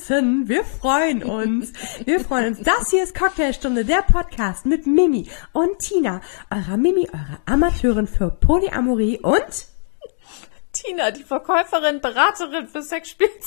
draußen. Wir freuen uns. Wir freuen uns. Das hier ist Cocktailstunde, der Podcast mit Mimi und Tina, eurer Mimi, eurer Amateurin für Polyamorie und Tina, die Verkäuferin, Beraterin für Sexspielzeuge.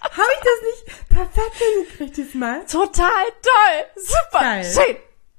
Habe ich das nicht perfekt hingekriegt diesmal? Total toll. Super. Geil. Schön.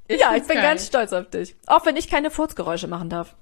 Ich ja, ich bin geil. ganz stolz auf dich. Auch wenn ich keine Furzgeräusche machen darf.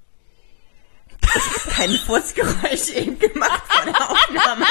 Kein Furzgeräusch eben gemacht vor der Aufnahme.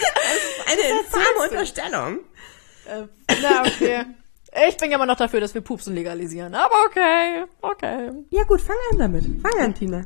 Das ist eine infame Unterstellung. Äh, na, okay. Ich bin ja immer noch dafür, dass wir Pupsen legalisieren. Aber okay, okay. Ja gut, fang an damit. Fang an, Tina.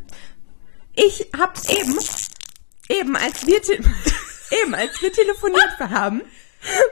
Ich hab eben, eben als wir, te eben als wir telefoniert haben,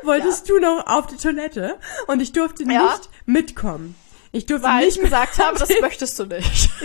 wolltest du noch auf die Toilette und ich durfte Ja. nicht mitkommen. Ich durfte Weil nicht ich gesagt habe, das möchtest du nicht.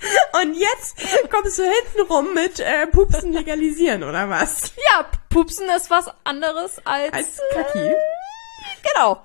Und jetzt kommst du hinten rum mit äh, Pupsen legalisieren, oder was? Ja, Pupsen ist was anderes als, Als äh, Kaki. Genau.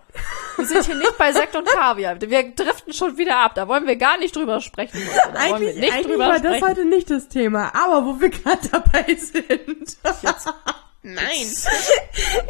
Wir sind hier nicht bei Sekt und Kaviar. Wir driften schon wieder ab. Da wollen wir gar nicht drüber sprechen. Da Eigentlich, nicht eigentlich drüber war das sprechen. heute nicht das Thema, aber wo wir gerade dabei sind. Nein.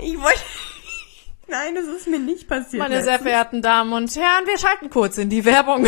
Ich wollte. Nein, das ist mir nicht passiert. Meine sehr verehrten Damen und Herren, wir schalten kurz in die Werbung.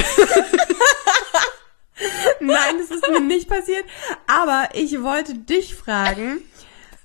Nein, das ist mir nicht passiert. Aber ich wollte dich fragen,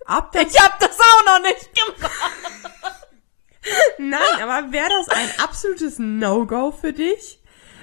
ob das. Ich hab das auch noch nicht gemacht. Nein, aber wäre das ein absolutes No-Go für dich,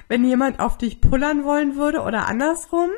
wenn jemand auf dich pullern wollen würde oder andersrum?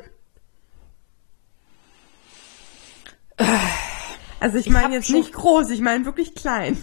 Also ich meine jetzt nicht groß, ich meine wirklich klein.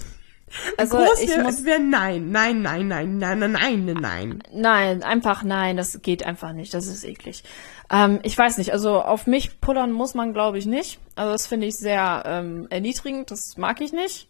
Also Groß ich muss wäre nein, nein, nein, nein, nein, nein, nein, nein. Nein, einfach nein, das geht einfach nicht, das ist eklig. Ähm, ich weiß nicht, also auf mich pullern muss man, glaube ich, nicht. Also das finde ich sehr ähm, erniedrigend, das mag ich nicht.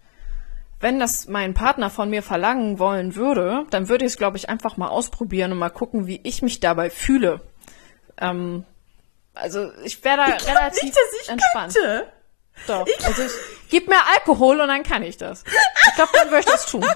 Wenn das mein Partner von mir verlangen wollen würde, dann würde ich es, glaube ich, einfach mal ausprobieren und mal gucken, wie ich mich dabei fühle. Ähm, also ich wäre da ich relativ nicht, dass ich entspannt. Könnte. Doch. Also ich gib mir Alkohol und dann kann ich das. Ich glaube, dann würde ich das tun.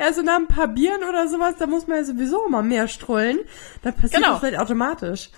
Ja, so nach ein paar Bieren oder sowas, da muss man ja sowieso immer mehr strollen. Da passiert Genau. das vielleicht automatisch.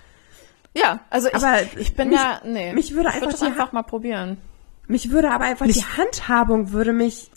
Ja, also ich, Aber ich bin mich- da, nee. mich würde ich einfach das die einfach mal probieren. Mich würde aber einfach die Handhabung würde mich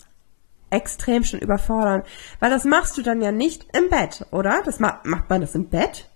extrem schon überfordern. Weil das machst du dann ja nicht im Bett, oder? Das ma macht man das im Bett?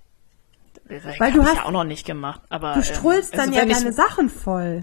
Weil du ich hast- ja auch noch nicht gemacht, aber Du strullst ähm, dann also ja wenn ich- deine Sachen voll,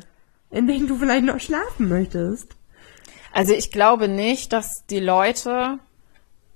in denen du vielleicht noch schlafen möchtest. Also ich glaube nicht, dass die Leute,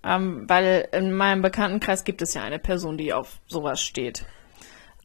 ähm, weil in meinem Bekanntenkreis gibt es ja eine Person, die auf sowas steht.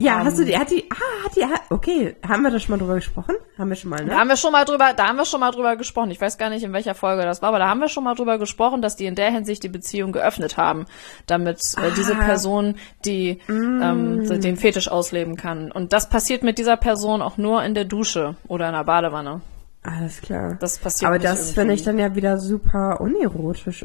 Ja, Ähm. hast du die, hat die, ah, hat die, okay, haben wir da schon mal drüber gesprochen? Haben wir schon mal, Da ne? haben wir schon mal drüber, da haben wir schon mal drüber gesprochen. Ich weiß gar nicht, in welcher Folge das war, aber da haben wir schon mal drüber gesprochen, dass die in der Hinsicht die Beziehung geöffnet haben, damit äh, diese Ah. Person die ähm, so den Fetisch ausleben kann. Und das passiert mit dieser Person auch nur in der Dusche oder in der Badewanne. Alles klar. Das passiert aber das finde ich dann ja wieder super unerotisch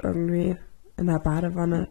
irgendwie in der Badewanne.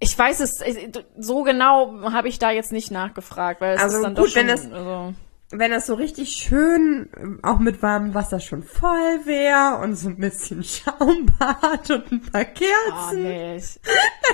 Ich weiß es, ich- so genau habe ich da jetzt nicht nachgefragt, weil es Also ist dann gut, doch schon, wenn es- also, wenn das so richtig schön ähm, auch mit warmem Wasser schon voll wäre und so ein bisschen Schaumbad und ein paar Ah, Kerzen. nee.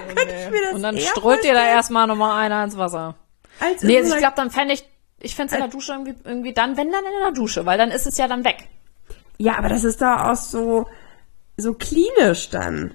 Ich, könnte ich mir das Und dann strollt ihr da erstmal nochmal einer ins Wasser. Als Nee, also so ich glaube, dann fände ich, ich fände es in der Dusche irgendwie, irgendwie dann, wenn dann in der Dusche, weil dann ist es ja dann weg. ja, aber das ist doch auch so, so klinisch dann.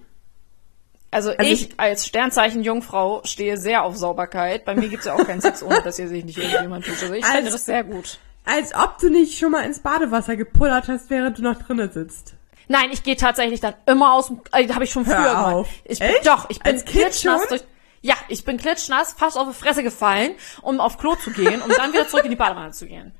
Also, Also ich, ich- als Sternzeichen Jungfrau stehe sehr auf Sauberkeit. Bei mir gibt's ja auch keinen Sex, ohne dass ihr sich nicht irgendjemand tut. Also ich finde Also- das sehr gut. Als ob du nicht schon mal ins Badewasser gepullert hast, während du noch drinnen sitzt. Nein, ich gehe tatsächlich dann immer aus dem, äh, habe ich schon Hör früher gemacht. auf. Ich bin, Echt? doch, ich bin Als klitschnass durch, ja, ich bin klitschnass, fast auf die Fresse gefallen, um auf Klo zu gehen, um dann wieder zurück in die Badewanne zu gehen.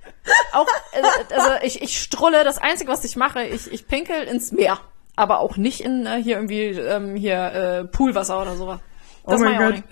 Auch, äh, also ich, ich strulle, das Einzige, was ich mache, ich, ich pinkel ins Meer. Aber auch nicht in äh, hier irgendwie ähm, hier äh, Poolwasser oder sowas. Das oh mein ich Gott.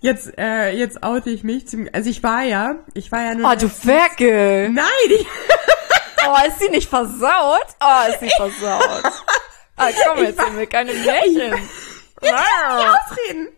Jetzt, äh, jetzt oute ich mich zum, also ich war ja, ich war ja nur. Oh, du Ferkel! Nein, ich, Oh, ist sie nicht versaut? Oh, ist sie versaut. Ah, komm, jetzt sind wir keine Märchen. ausreden.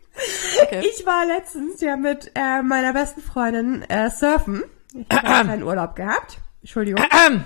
Okay. Ich war letztens ja mit äh, meiner besten Freundin äh, surfen. Ich habe einen kleinen Urlaub gehabt. Entschuldigung.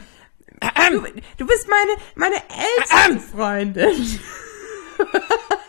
Du, du bist meine, meine älteste Freundin.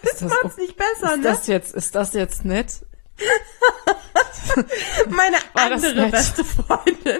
ist das, Macht's nicht besser, ist ne? das jetzt, ist das jetzt nett? meine andere beste Freundin.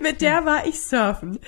Mit der war ich surfen.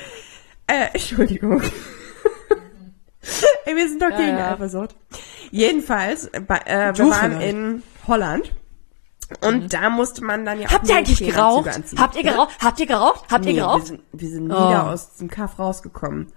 Äh, Entschuldigung. Ey, wir sind doch Ja, gegen ja. Eifersucht. Jedenfalls, äh, äh, wir waren in Holland. Und da musste man dann ja Habt ihr eigentlich geraucht? Habt ihr geraucht? Habt ihr geraucht? Habt ihr Nee, wir geraucht? sind, wir sind Oh. da aus dem Kaff rausgekommen.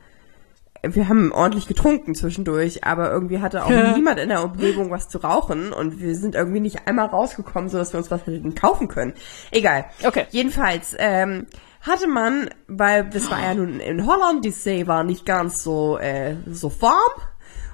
Wir haben ordentlich getrunken zwischendurch, aber irgendwie hatte auch niemand in der Umgebung was zu rauchen und wir sind irgendwie nicht einmal rausgekommen, sodass wir uns was hätten kaufen können. Egal. Okay. Jedenfalls ähm, hatte man, weil das war ja nun in Holland, die See war nicht ganz so äh, so warm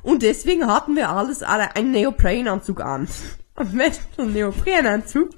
und deswegen hatten wir alles alle einen Neoprenanzug an. Und mit so einem Neoprenanzug,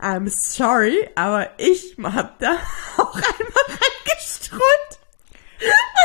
I'm sorry, aber ich hab da auch einmal reingestrollt.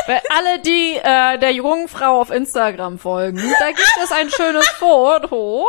Für alle, die äh, der jungen Frau auf Instagram folgen, da gibt es ein schönes Foto.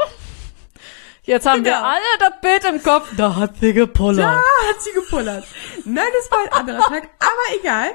Jetzt haben wir Genau. alle das Bild im Kopf. Da hat sie gepullert. Ah, hat sie gepullert. Nein, das war ein anderer Tag, aber egal.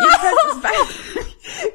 Jedenfalls,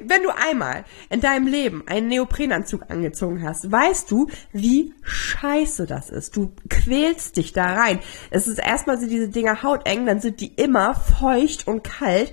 wenn du einmal in deinem Leben einen Neoprenanzug angezogen hast, weißt du, wie scheiße das ist. Du quälst dich da rein. Es ist erstmal sind diese Dinger hauteng, dann sind die immer feucht und kalt.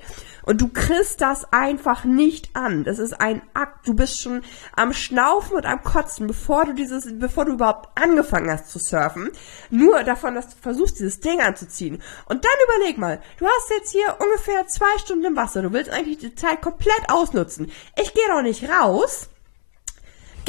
Und du kriegst das einfach nicht an. Das ist ein Akt. Du bist schon am Schnaufen und am Kotzen, bevor du dieses, bevor du überhaupt angefangen hast zu surfen. Nur davon, dass du versuchst, dieses Ding anzuziehen. Und dann überleg mal, du hast jetzt hier ungefähr zwei Stunden im Wasser. Du willst eigentlich die Zeit komplett ausnutzen. Ich gehe doch nicht raus.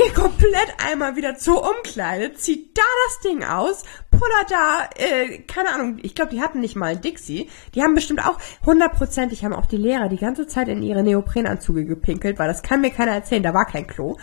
Geh komplett einmal wieder zur Umkleide, zieh da das Ding aus, puller da, äh, keine Ahnung, ich glaube, die hatten nicht mal ein Dixie. Die haben bestimmt auch, hundertprozentig haben auch die Lehrer die ganze Zeit in ihre Neoprenanzüge gepinkelt, weil das kann mir keiner erzählen, da war kein Klo.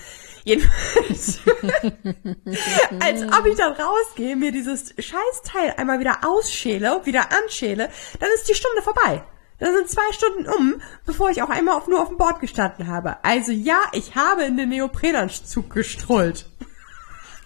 Jedenfalls, als ob ich dann rausgehe, mir dieses Scheißteil einmal wieder ausschäle, wieder anschäle, dann ist die Stunde vorbei. Dann sind zwei Stunden um, bevor ich auch einmal auf, nur auf dem Board gestanden habe. Also ja, ich habe in den Neoprenanzug gestrollt.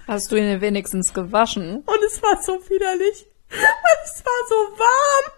Hast du ihn wenigstens gewaschen? Und es war so widerlich. Und es war so warm.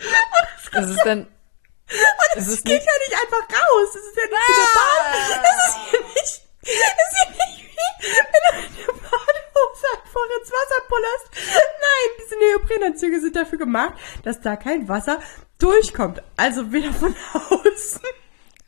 Und es, Ist es denn... und ist es es geht nicht- ja nicht einfach raus. Es ist ja nicht wie der Bad. Es ist hier nicht, es ist hier nicht wie, wenn du in der Badehose einfach ins Wasser pullerst. Nein, diese Neoprenanzüge sind dafür gemacht, dass da kein Wasser durchkommt. Also weder von außen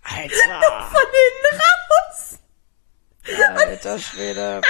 Alter. noch von innen raus. Alter Schwede.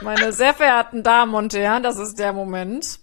Meine sehr verehrten Damen und Herren, das ist der Moment,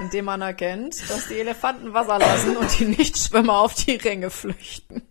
in dem man erkennt, dass die Elefanten Wasser lassen und die Nichtschwimmer auf die Ränge flüchten.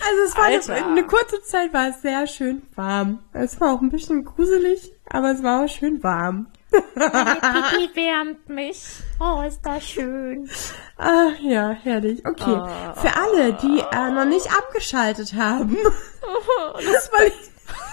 Also es war eine, eine kurze Zeit war es sehr schön warm. Es war auch ein bisschen gruselig, aber es war auch schön warm. Pipi wärmt mich. Oh, ist das schön. Ah, ja, herrlich. Okay. Ah. Für alle, die äh, noch nicht abgeschaltet haben, das war ich.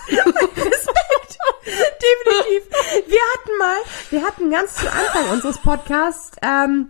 Respekt. Definitiv. Wir hatten mal, wir hatten ganz zu Anfang unseres Podcasts, ähm,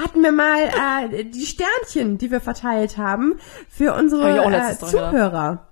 hatten wir mal äh, die Sternchen, die wir verteilt haben, für unsere Hab ich auch äh. Zuhörer.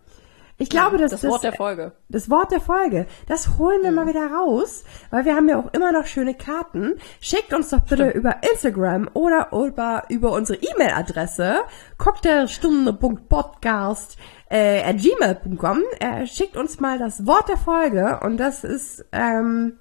Ich glaube, dass Das Wort der Folge. das Wort der Folge, das holen wir mal wieder raus, weil wir haben ja auch immer noch schöne Karten. Schickt uns doch bitte über Instagram oder über, über unsere E-Mail-Adresse cocktailstunde.podcast äh, at gmail.com. Äh, schickt uns mal das Wort der Folge und das ist ähm,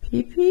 Pipi.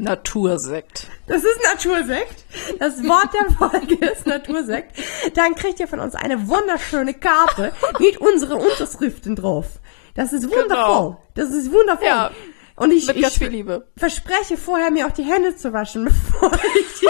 Natursekt. Das ist Natursekt. Das Wort der Folge ist Natursekt. Dann kriegt ihr von uns eine wunderschöne Karte mit unseren Unterschriften drauf. Das ist wundervoll. Genau. Das ist wundervoll. Ja, Und ich, ich verspreche vorher, mir auch die Hände zu waschen, bevor ich die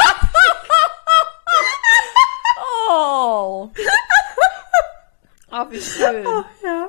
Oh. Ah, wie schön. ja.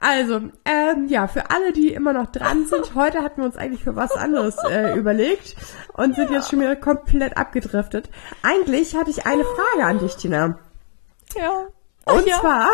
Also, ähm, ja, für alle, die immer noch dran sind, heute hatten wir uns eigentlich für was anderes äh, überlegt und sind jetzt schon wieder komplett abgedriftet. Eigentlich hatte ich eine Frage an dich, Tina. Ja. Und ja. zwar,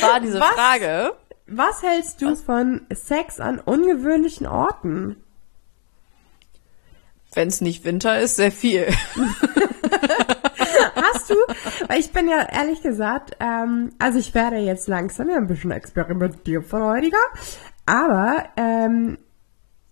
war diese Was? Frage. was hältst du von Sex an ungewöhnlichen Orten? Wenn es nicht Winter ist, sehr viel. Hast du? Weil ich bin ja ehrlich gesagt, ähm, also ich werde jetzt langsam ja ein bisschen experimentierfreudiger, aber ähm,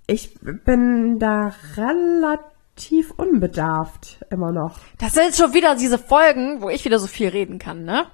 ich bin da relativ unbedarft immer noch. Das sind schon wieder diese Folgen, wo ich wieder so viel reden kann, ne?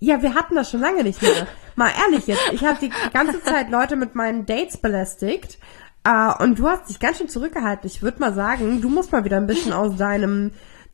Ja, wir hatten das schon lange nicht mehr. Mal ehrlich jetzt, ich habe die ganze Zeit Leute mit meinen Dates belästigt äh, und du hast dich ganz schön zurückgehalten. Ich würde mal sagen, du musst mal wieder ein bisschen aus deinem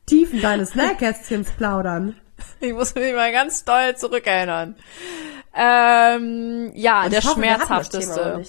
Tiefen deines Nähkästchens plaudern. Ich muss mich mal ganz doll zurückerinnern. Ähm, ja, der hoffe, schmerzhafteste.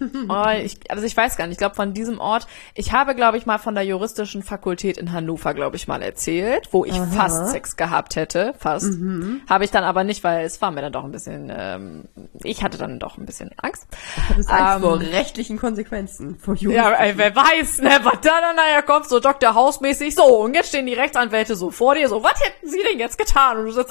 Oh, ich, also ich weiß gar nicht, ich glaube von diesem Ort, ich habe, glaube ich, mal von der juristischen Fakultät in Hannover, glaube ich, mal erzählt, wo ich fast Sex gehabt hätte, fast. Mhm. Habe ich dann aber nicht, weil es war mir dann doch ein bisschen, ähm, ich hatte dann doch ein bisschen Angst. Du bist Angst Ähm, vor rechtlichen Konsequenzen. Vor. Ja, ey, wer weiß, ne, was da dann nachher kommt, so Dr. Hausmäßig, so, und jetzt stehen die Rechtsanwälte so vor dir, so, was hätten sie denn jetzt getan? Und du sitzt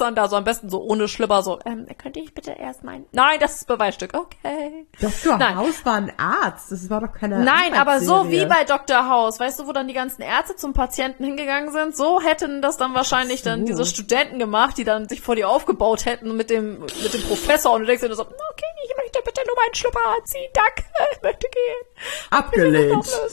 dann da so am besten so ohne Schlipper, so, ähm, könnte ich bitte erst mein, nein, das ist Beweisstück, okay. Dr. Nein. Haus war ein Arzt. Das war doch keine Nein, aber so wie bei Dr. House, weißt du, wo dann die ganzen Ärzte zum Patienten hingegangen sind, so hätten das dann wahrscheinlich dann so. diese Studenten gemacht, die dann sich vor dir aufgebaut hätten mit dem, mit dem Professor und du denkst dir so, okay, ich möchte bitte nur meinen Schlüpper anziehen, danke, ich möchte gehen. Abgelehnt.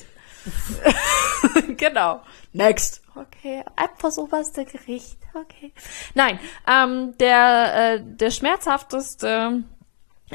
genau. Next. Okay, ab vor das oberste Gericht. Okay. Nein, ähm, der, äh, der schmerzhafteste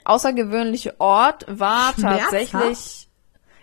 außergewöhnliche Ort war Schmerzhaft? tatsächlich,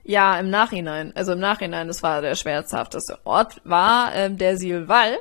ja, im Nachhinein, also im Nachhinein, das war der schmerzhafteste Ort, war ähm, der Silval.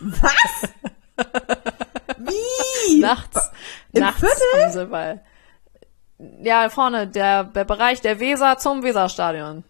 Was? Wie? Nachts, Im nachts Viertel? am Silval. Ja, vorne, der, der Bereich der Weser zum Weserstadion.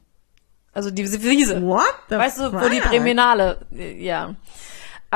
Also diese Wiese. What the Weißt du, wo die äh, ja.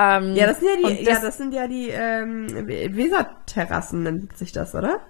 Ähm, Ja, das sind ja die, und ja, das- das sind ja die ähm, Weserterrassen, nennt sich das, oder?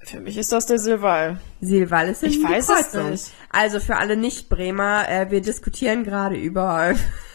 Für mich ist das der Silval. Silval ist in Ich weiß es nicht. Also für alle Nicht-Bremer, äh, wir diskutieren gerade über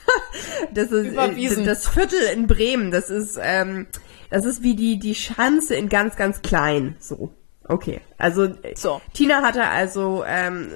das ist äh, das Viertel in Bremen. Das ist ähm, das ist wie die die Schanze in ganz ganz klein. So okay. Also So. Tina hatte also ähm,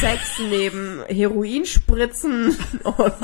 Sex neben Heroinspritzen und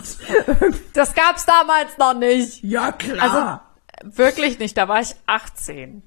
Das gab's damals noch nicht. ja klar. Wirklich nicht, da war ich 18.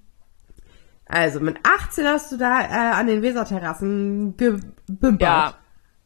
Also mit 18 hast du da äh, an den Weserterrassen gebimbert. Ja,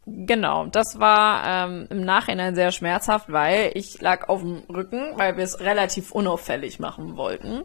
genau. Das war ähm, im Nachhinein sehr schmerzhaft, weil ich lag auf dem Rücken, weil wir es relativ unauffällig machen wollten.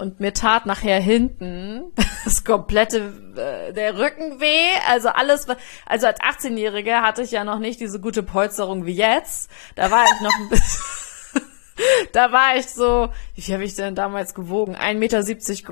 Und mir tat nachher hinten das komplette, äh, der Rücken weh. Also alles, also als 18-Jährige hatte ich ja noch nicht diese gute Polsterung wie jetzt. Da war ich noch ein bisschen, da war ich so, wie viel habe ich denn damals gewogen? 1,70 Meter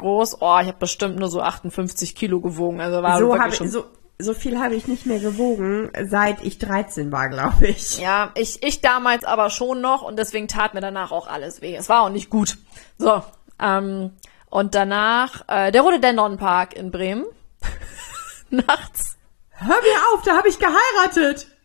groß. Oh, ich habe bestimmt nur so 58 Kilo gewogen. Also war so, wirklich schon so, so viel habe ich nicht mehr gewogen, seit ich 13 war, glaube ich. Ja, ich, ich damals aber schon noch und deswegen tat mir danach auch alles weh. Es war auch nicht gut. So, ähm, und danach äh, der Rhododendron-Park in Bremen. Nachts. Hör mir auf, da habe ich geheiratet.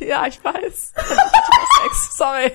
Ja, ich weiß. Sex, sorry.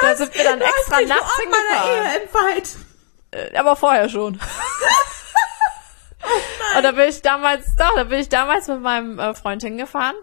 Da sind wir dann extra Hast nachts hingefahren. Ehe. Äh, Aber vorher schon. und da bin ich damals, doch, da bin ich damals mit meinem äh, Freund hingefahren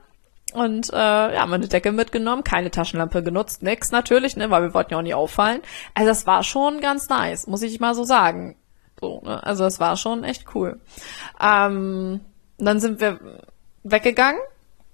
und äh, ja, meine Decke mitgenommen, keine Taschenlampe genutzt, nix natürlich, ne, weil wir wollten ja auch nie auffallen. Also das war schon ganz nice, muss ich mal so sagen. So, ne? Also das war schon echt cool. Ähm, dann sind wir weggegangen,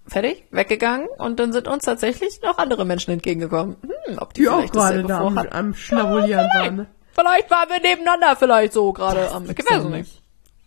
fertig, weggegangen und dann sind uns tatsächlich noch andere Menschen entgegengekommen. Hm, ob die, Die auch vielleicht gerade dasselbe da am, am Schnabulieren vielleicht. waren. Vielleicht waren wir nebeneinander vielleicht so gerade am. Ich weiß nicht.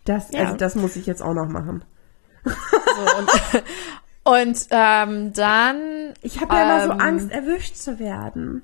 Das, Ja. also das muss ich jetzt auch noch machen. So, und und ähm, dann. Ich habe ja immer so Ähm, Angst, erwischt zu werden.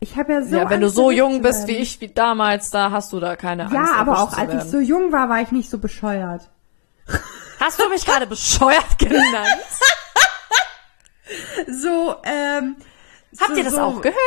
Ich habe ja so ja, wenn du Angst, so erwischt jung bist wie ich, wie damals, da hast du da keine Angst. Ja, aber auch als ich so jung war, war ich nicht so bescheuert. Hast du mich gerade bescheuert genannt? So, ähm. Habt so, ihr das so, auch gehört?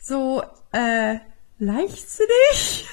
So, äh, leichtsinnig?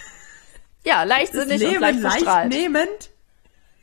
Ja, Das leichtsinnig und Leben leicht leicht nehmend?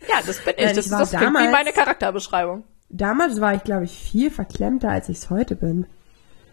Ja, das bin ich. Das, ich war das klingt wie meine Charakterbeschreibung. Damals war ich, glaube ich, viel verklemmter, als ich es heute bin.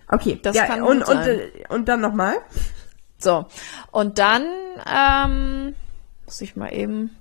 Okay, Das ja, kann und, gut und, sein. äh, und dann nochmal. So. Und dann, ähm, muss ich mal eben.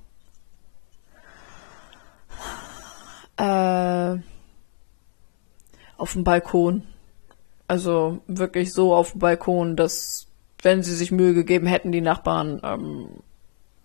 Äh, auf dem Balkon. Also wirklich so auf dem Balkon, dass, wenn sie sich Mühe gegeben hätten, die Nachbarn, ähm,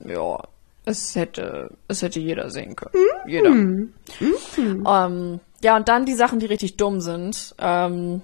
ja, es hätte, es hätte jeder sehen können. Jeder. Ähm, ja, und dann die Sachen, die richtig dumm sind. Ähm,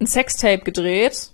ein Sextape gedreht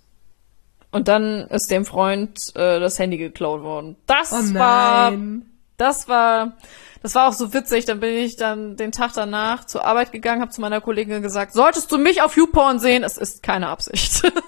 und dann ist dem Freund äh, das Handy geklaut worden. Das Oh war, das war, das war auch so witzig. Dann bin ich dann den Tag danach zur Arbeit gegangen, habe zu meiner Kollegin gesagt, solltest du mich auf YouPorn sehen, es ist keine Absicht.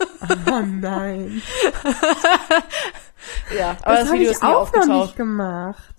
Oh nein. ja, aber das, das habe Video ich ist nie auch noch aufgetaucht. nicht gemacht.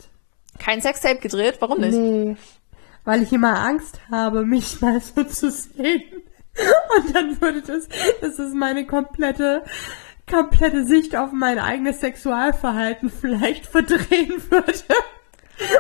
Kein Sextape gedreht? Warum nicht? Nee. Weil ich immer Angst habe, mich mal so zu sehen. Und dann würde das, das ist meine komplette, komplette Sicht auf mein eigenes Sexualverhalten vielleicht verdrehen würde.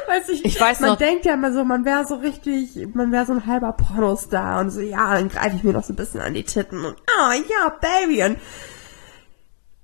Weiß ich, Ich weiß man noch- denkt ja immer so, man wäre so richtig, man wäre so ein halber Pornostar und so, ja, dann greife ich mir noch so ein bisschen an die Titten und, ah, ja, Baby. Und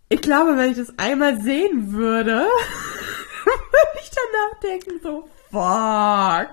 ich glaube, wenn ich das einmal sehen würde, würde ich danach denken, so, fuck.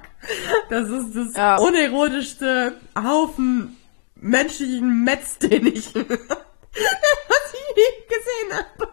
Das ist das Ja. unerotischste Haufen menschlichen Metz, den ich, was ich je gesehen habe.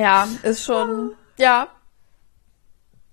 Ja, ist schon, ja,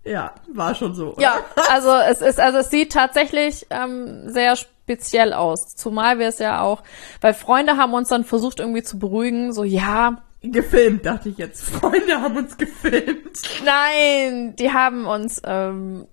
Ja, war schon so. oder? Ja, also es ist, also es sieht tatsächlich ähm, sehr speziell aus. Zumal wir es ja auch, weil Freunde haben uns dann versucht irgendwie zu beruhigen, so ja, Gefilmt, dachte ich jetzt. Freunde haben uns gefilmt. nein, die haben uns ähm,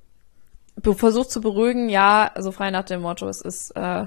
versucht zu beruhigen, ja, also frei nach dem Motto, es ist, äh,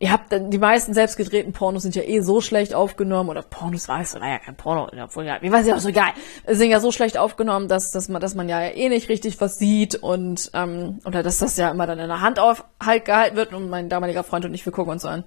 ihr habt, die meisten selbstgedrehten Pornos sind ja eh so schlecht aufgenommen, oder Pornos war es, war ja kein Porno, obwohl ja, wie weiß ich auch so egal, sind ja so schlecht aufgenommen, dass, dass man, dass man ja eh nicht richtig was sieht und, ähm, oder dass das ja immer dann in der Hand auf, halt gehalten wird und mein damaliger Freund und ich, wir gucken uns so an.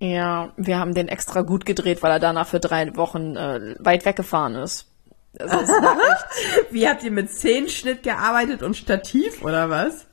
Ja, wir haben den extra gut gedreht, weil er danach für drei Wochen äh, weit weggefahren ist. Also Wie habt ihr mit Szenenschnitt gearbeitet und Stativ oder was?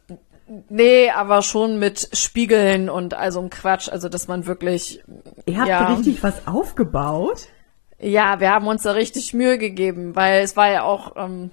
Nee, aber schon mit Spiegeln und also ein Quatsch, also dass man wirklich, Ihr habt Ja. richtig was aufgebaut? ja, wir haben uns da richtig Mühe gegeben, weil es war ja auch ähm,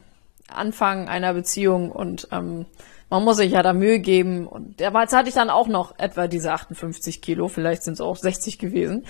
Anfang einer Beziehung und ähm, man muss sich ja da Mühe geben und damals hatte ich dann auch noch etwa diese 58 Kilo, vielleicht sind es auch 60 gewesen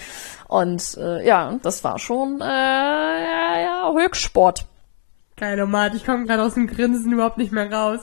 und äh, ja, das war schon äh, ja, ja, Höchstsport. Geil, Omat, ich komme gerade aus dem Grinsen überhaupt nicht mehr raus.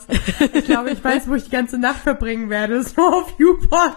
Ich glaube, ich weiß, wo ich die ganze Nacht verbringen werde. So auf YouPorn.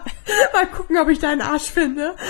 Mal gucken, ob ich deinen Arsch finde.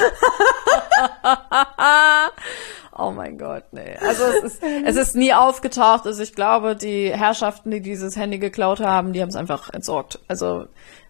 Oh mein Gott, nee. Also es ist, es ist nie aufgetaucht. Also ich glaube, die Herrschaften, die dieses Handy geklaut haben, die haben es einfach entsorgt. Also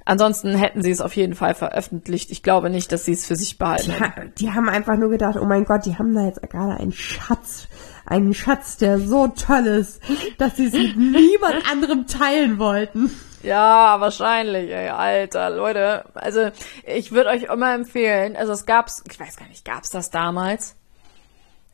ansonsten hätten sie es auf jeden Fall veröffentlicht. Ich glaube nicht, dass sie es für sich behalten. Die, die haben einfach nur gedacht, oh mein Gott, die haben da jetzt gerade einen Schatz. Einen Schatz, der so toll ist, dass sie es mit niemand anderem teilen wollten. Ja, wahrscheinlich, ey, Alter, Leute. Also ich würde euch immer empfehlen, also es gab's, ich weiß gar nicht, gab's das damals?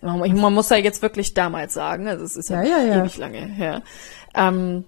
Man muss ja jetzt wirklich damals sagen, also es ist ja, Ja, ja, ja. ewig lange her. Ähm,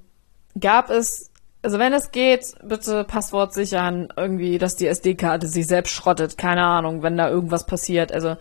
gab es, also wenn es geht, bitte Passwort sichern, irgendwie, dass die SD-Karte sich selbst schrottet, keine Ahnung, wenn da irgendwas passiert. Also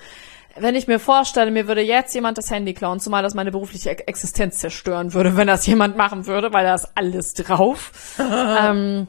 wenn ich mir vorstelle, mir würde jetzt jemand das Handy klauen, zumal das meine berufliche Ex- Existenz zerstören würde, wenn das jemand machen würde, weil da ist alles drauf. ähm,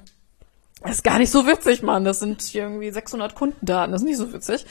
ist gar nicht so witzig, Mann. Das sind hier irgendwie 600 Kundendaten. Das ist nicht so witzig.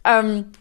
ähm,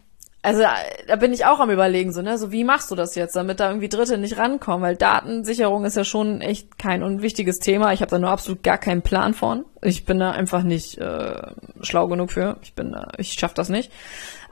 also äh, da bin ich auch am überlegen, so, ne, so wie machst du das jetzt, damit da irgendwie Dritte nicht rankommen, weil Datensicherung ist ja schon echt kein unwichtiges Thema. Ich habe da nur absolut gar keinen Plan von. Ich bin da einfach nicht äh, schlau genug für. Ich bin, da, ich schaff das nicht.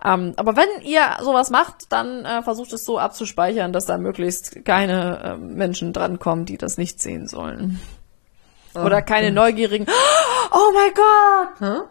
Ähm, aber wenn ihr sowas macht, dann äh, versucht es so abzuspeichern, dass da möglichst keine äh, Menschen drankommen, die das nicht sehen sollen. Oder keine neugierigen. Oh mein Gott! Hä?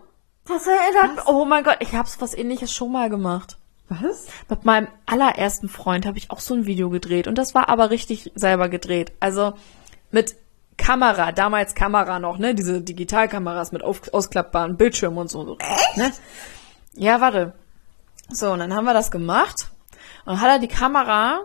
Das erinnert. Oh mein Gott, ich habe was ähnliches schon mal gemacht. Was? Mit meinem allerersten Freund habe ich auch so ein Video gedreht und das war aber richtig selber gedreht. Also mit Kamera, damals Kamera noch, ne? Diese Digitalkameras mit auf, ausklappbaren Bildschirmen und so. Echt? Ne? Ja, warte. So, und dann haben wir das gemacht und hat er die Kamera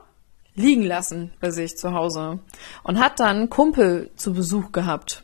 liegen lassen bei sich zu Hause und hat dann einen Kumpel zu Besuch gehabt.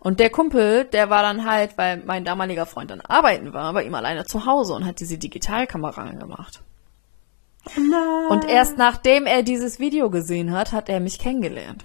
Und der Kumpel, der war dann halt, weil mein damaliger Freund dann arbeiten war, bei ihm alleine zu Hause und hat diese Digitalkamera angemacht. Nein. Und erst nachdem er dieses Video gesehen hat, hat er mich kennengelernt.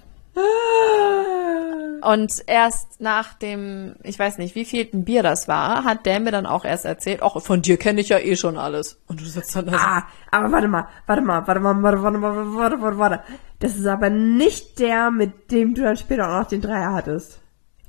Und erst nach dem, ich weiß nicht, wie viel Bier das war, hat der mir dann auch erst erzählt, ach, von dir kenne ich ja eh schon alles. Und du sitzt dann da Ah, aber warte mal, warte mal, warte mal, warte, warte, warte, warte, warte, warte. Das ist aber nicht der, mit dem du dann später auch noch den Dreier hattest.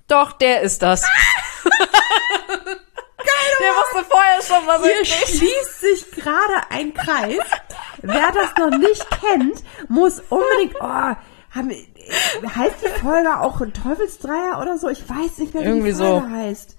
Doch, der ist das. der wusste vorher schon, was Hier ich schließt sich gerade ein Kreis. Wer das noch nicht kennt, muss unbedingt. Oh, haben, heißt die Folge auch Teufelsdreier oder so? Ich weiß nicht mehr, wie Irgendwie die Folge so. heißt.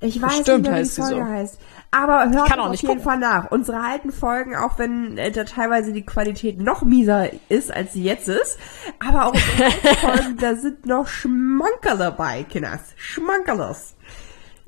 Ich weiß Bestimmt nicht mehr, wie die Folge heißt. Aber hört auf jeden gucken. Fall nach. Unsere alten Folgen, auch wenn äh, da teilweise die Qualität noch mieser ist, als sie jetzt ist. Aber auch unsere alten Folgen, da sind noch Schmankerl dabei, Kinders. Schmankerlos.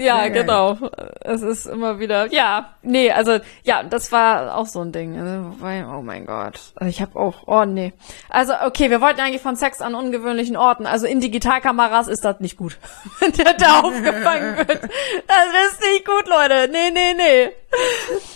Ja, geil. genau. Es ist immer wieder, ja, nee, also, ja, das war auch so ein Ding. Also, oh mein Gott. Ich habe auch, oh nee. Also, okay, wir wollten eigentlich von Sex an ungewöhnlichen Orten. Also, in Digitalkameras ist das nicht gut. Wenn der da aufgefangen wird. Das ist nicht gut, Leute. Nee, nee, nee.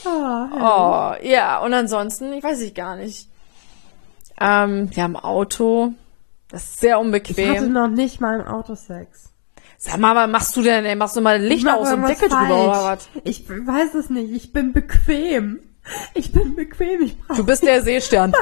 Oh, ja, und ansonsten, ich weiß ich gar nicht. Ähm, wir haben Auto. Das ist sehr Ich hatte unbequem. noch nicht mal einen Autosex. Sag mal, was machst du denn, ey? Machst du mal Licht aus und irgendwas Deckel drüber oder falsch. was? Ich weiß es nicht. Ich bin bequem. Ich bin bequem. Ich, Du bist der Seestern.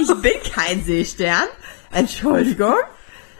ich bin kein Seestern. Entschuldigung.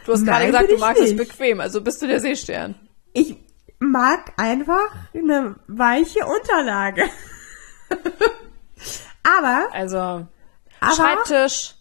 Du hast gerade gesagt, du magst es nicht. bequem, also bist du der Seestern. Ich mag einfach eine weiche Unterlage. aber, Also aber Schreibtisch,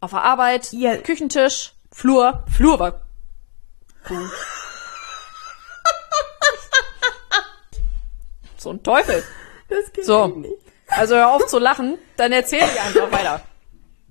auf der Arbeit, Ja. Küchentisch, Flur. Flur war gut. so ein Teufel. das geht So. nicht. Also hör auf zu lachen, dann erzähl ich einfach weiter.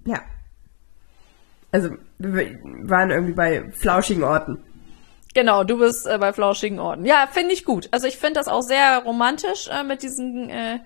Ja. Also, wir waren irgendwie bei flauschigen Orten. Genau, du bist äh, bei flauschigen Orten. Ja, finde ich gut. Also ich finde das auch sehr romantisch äh, mit diesen äh,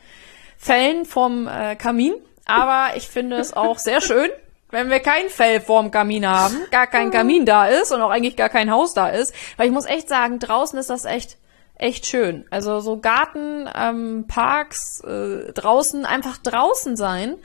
Fällen vom äh, Kamin. Aber ich finde es auch sehr schön, wenn wir kein Fell vorm Kamin haben, gar kein Kamin da ist und auch eigentlich gar kein Haus da ist. Weil ich muss echt sagen, draußen ist das echt echt schön. Also so Garten, ähm, Parks, äh, draußen, einfach draußen sein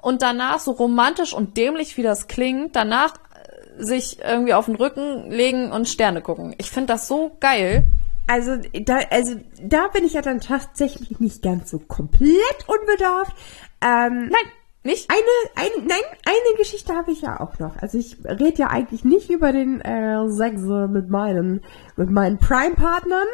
und danach so romantisch und dämlich, wie das klingt, danach äh, sich irgendwie auf den Rücken legen und Sterne gucken. Ich finde das so geil. Also da, also da bin ich ja dann tatsächlich nicht ganz so komplett unbedarft. Ähm, Nein, nicht? eine, eine, nein, eine Geschichte habe ich ja auch noch. Also ich rede ja eigentlich nicht über den äh, Sex mit meinen, mit meinen Prime-Partnern,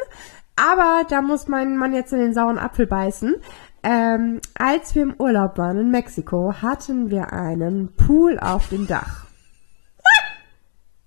aber da muss mein Mann jetzt in den sauren Apfel beißen. Ähm, als wir im Urlaub waren in Mexiko, hatten wir einen Pool auf dem Dach.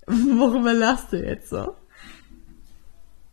Worüber lachst du jetzt so?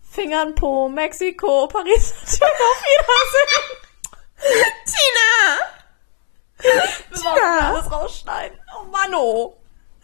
Fingern Po, Mexiko, Paris, auf Wiedersehen. Tina! Wir Tja. alles rausschneiden. Oh Mann, oh.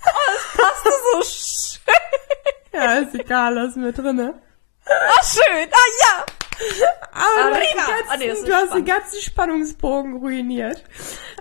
Oh, das passte so schön. Ja, ist egal, lass mir drinne. Ah, schön. Ah, ja. Aber du hast, ganzen, Ah, nee, du hast den ganzen Spannungsbogen ruiniert.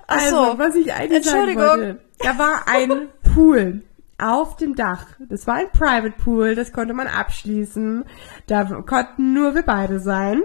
Also, so. was ich eigentlich sagen Entschuldigung. wollte, da war ein Pool auf dem Dach. Das war ein Private Pool, das konnte man abschließen. Da konnten nur wir beide sein.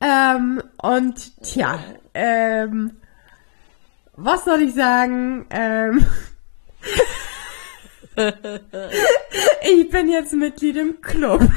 Ähm, und tja, ähm, was soll ich sagen? Ähm, ich bin jetzt Mitglied im Club.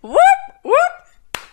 Wupp, wupp.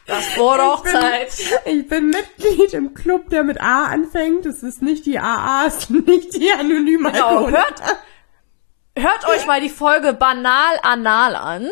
Das vor Hochzeit. Ich bin Mitglied im Club, der mit A anfängt. Das ist nicht die AA, es ist nicht die anonyme Genau, hört, hört euch mal die Folge Banal Anal an.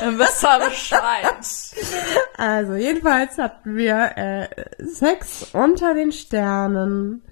Dann wisst ihr Bescheid. Also, jedenfalls hatten wir äh, Sex unter den Sternen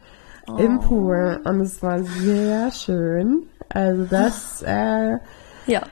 im Oh. Pool und es war sehr schön. Also das, äh, Ja.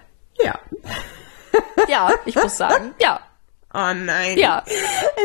ja. Ja, ich muss sagen, ja. Oh nein. Ja.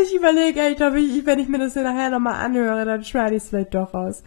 Ich überlege echt, ob ich, wenn ich mir das hier nachher nochmal anhöre, dann schneide ich es vielleicht doch raus.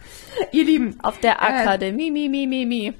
Ihr Lieben, Auf der Äh, Akademie, mi, mi, mi, mi.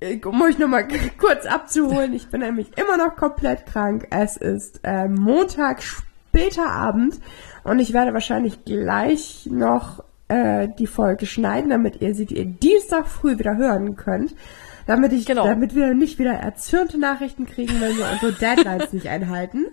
äh, um euch nochmal kurz abzuholen, ich bin nämlich immer noch komplett krank. Es ist äh, Montag, später Abend und ich werde wahrscheinlich gleich noch äh, die Folge schneiden, damit ihr sie die Dienstag früh wieder hören könnt. Damit ich, Genau. damit wir nicht wieder erzürnte Nachrichten kriegen, wenn wir unsere Deadlines nicht einhalten.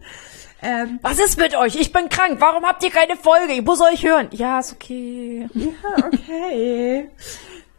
Ähm, Was ist mit euch? Ich bin krank. Warum habt ihr keine Folge? Ich muss euch hören. Ja, ist okay. ja, okay.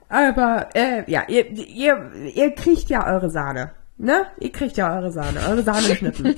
aber äh, ja, ihr, ihr, ihr kriegt ja eure Sahne. Ne? Ihr kriegt ja eure Sahne, eure Sahneschnitten.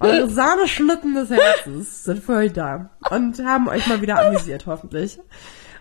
eure Sahneschnitten des Herzens sind für euch da. Und haben euch mal wieder amüsiert, hoffentlich.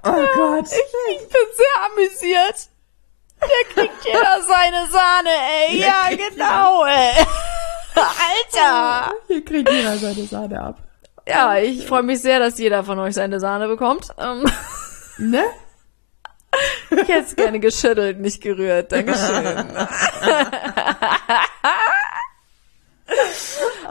Oh Gott. Ich, ich bin sehr amüsiert. Der kriegt jeder seine Sahne, ey. Ja, genau, ey. Alter. Hier kriegt jeder seine Sahne ab. Ja, ich freue mich sehr, dass jeder von euch seine Sahne bekommt. Ähm, Ne? ich hätte es gerne geschüttelt, nicht gerührt. Dankeschön.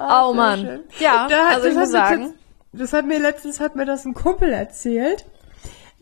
oh Mann. schön. Ja, Da- also ich das muss hat mir sagen, letzt- Das hat mir letztens hat mir das ein Kumpel erzählt.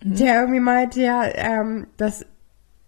Der irgendwie meinte, ja, ähm, dass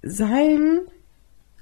sein,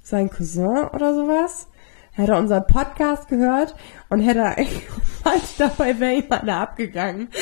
sein Cousin oder sowas, hätte unseren Podcast gehört und hätte meinte, dabei wäre ihm einer abgegangen.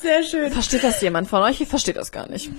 Sehr schön. versteht das jemand von euch? Ich verstehe das gar nicht.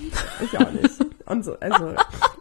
Ich auch nicht. Und so, also,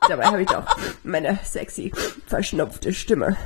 dabei habe ich auch meine sexy, verschnupfte Stimme.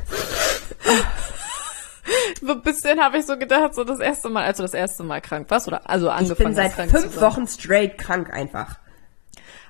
So ein bisschen habe ich so gedacht, so das erste Mal, als du das erste Mal krank warst, oder also Ich angefangen bin seit fünf. Wochen straight krank einfach.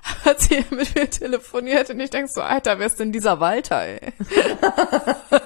hat sie mit mir telefoniert und ich denk so, Alter, wer ist denn dieser Walter, ey?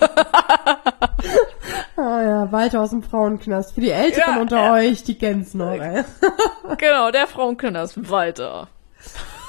Ah ja, Walter aus dem Frauenknast. Für die Älteren Ja, unter ja. euch, die kennen's noch, ey. genau, der Frauenkinders, Walter.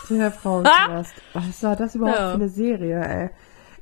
Der Frauenknast. Was war das überhaupt Ja. für eine Serie, ey?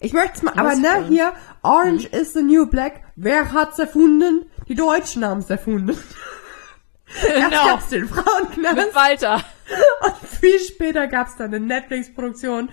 Ich möchte mal, aber ne, hier, Orange is the New Black. Wer hat's erfunden? Die Deutschen haben's erfunden. Erst Genau. gab's den Frauenknast Mit Walter. und viel später gab's dann eine Netflix-Produktion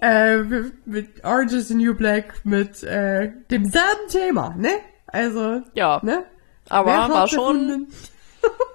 äh, mit, mit Orange is the New Black mit äh, demselben Thema, ne? Also, Ja, ne? aber Wer war schon,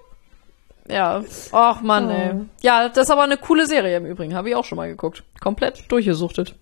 ja. Ach Mann, Oh. ey. Ja, das ist aber eine coole Serie im Übrigen. Habe ich auch schon mal geguckt. Komplett durchgesuchtet.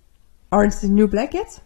Orange is the New Black jetzt?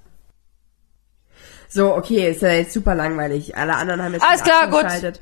So, okay, ist ja jetzt super langweilig. Alle anderen haben jetzt Alles klar, gut. abgeschaltet.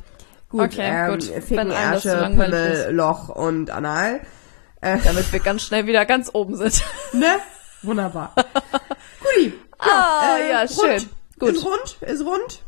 Gut, Okay, ähm, gut. Ficken, Ärsche, Pimmel. Loch und Anal. Äh, Damit wir ganz schnell wieder ganz oben sind. ne? Wunderbar. Guti. Ah, äh, ja, rund. schön. Gut. Ist rund, ist rund.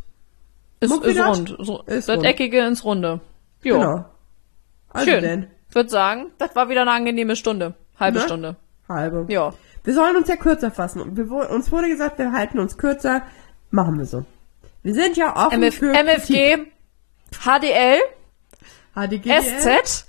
Ist, Mucki ist rund. Ist das rund. Eckige ins Runde. Jo. Genau. Also Schön. denn. Ich würde sagen, das war wieder eine angenehme Stunde. Halbe Ne? Stunde. Halbe. Ja. Wir sollen uns ja kürzer fassen. Wir, uns wurde gesagt, wir halten uns kürzer. Machen wir so. Wir sind ja offen MF, für Kritik. MFG, HDL, HDGDL. SZ,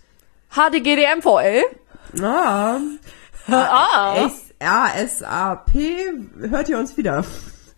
HDGDMVL. Ah. Ah. S A S A P hört ihr uns wieder.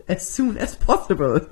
As soon as possible.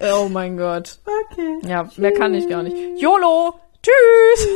Oh mein Gott. okay. Ja, mehr kann ich gar nicht. YOLO. Tschüss.